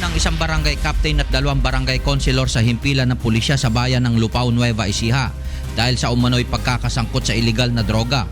ng isang barangay captain at dalawang barangay councilor sa himpilan ng pulisya sa bayan ng Lupao, Nueva Ecija dahil sa umano'y pagkakasangkot sa iligal na droga.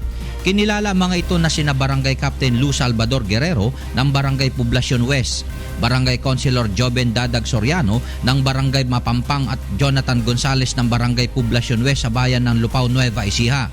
Kinilala ang mga ito na sina Barangay Captain Lu Salvador Guerrero ng Barangay Poblacion West, Barangay Councilor Joben Dadag Soriano ng Barangay Mapampang at Jonathan Gonzales ng Barangay Poblacion West sa bayan ng Lupao, Nueva Ecija.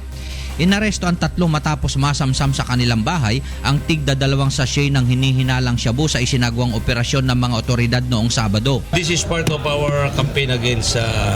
Inaresto ang tatlo matapos masamsam sa kanilang bahay ang tigda dalawang sachet ng hinihinalang shabu sa isinagawang operasyon ng mga otoridad noong Sabado. This is part of our campaign against uh,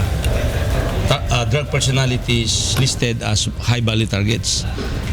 uh, drug personalities listed as high value targets.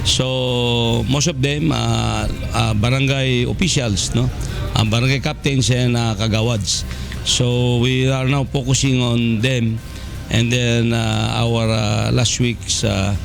So most of them uh, uh, barangay officials, no, uh, barangay captains and uh, kagawads. So we are now focusing on them, and then uh, our uh, last week's uh,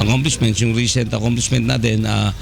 accomplishments, yung recent accomplishment natin, uh,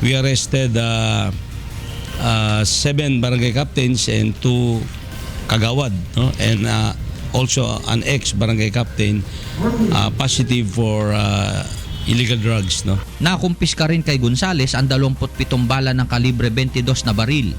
we arrested. Uh, uh, seven barangay captains and two kagawad no and uh, also an ex barangay captain uh, positive for uh, illegal drugs no Nakumpiska rin kay Gonzales ang 27 bala ng kalibre 22 na baril.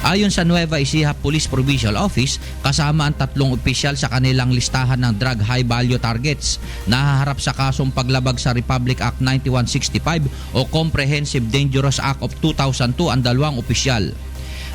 Ayon sa Nueva Ecija Police Provincial Office, kasama ang tatlong opisyal sa kanilang listahan ng drug high value targets. Nahaharap sa kasong paglabag sa Republic Act 9165 o Comprehensive Dangerous Act of 2002 ang dalawang opisyal.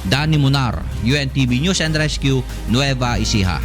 Danny Munar, UNTV News and Rescue, Nueva Ecija.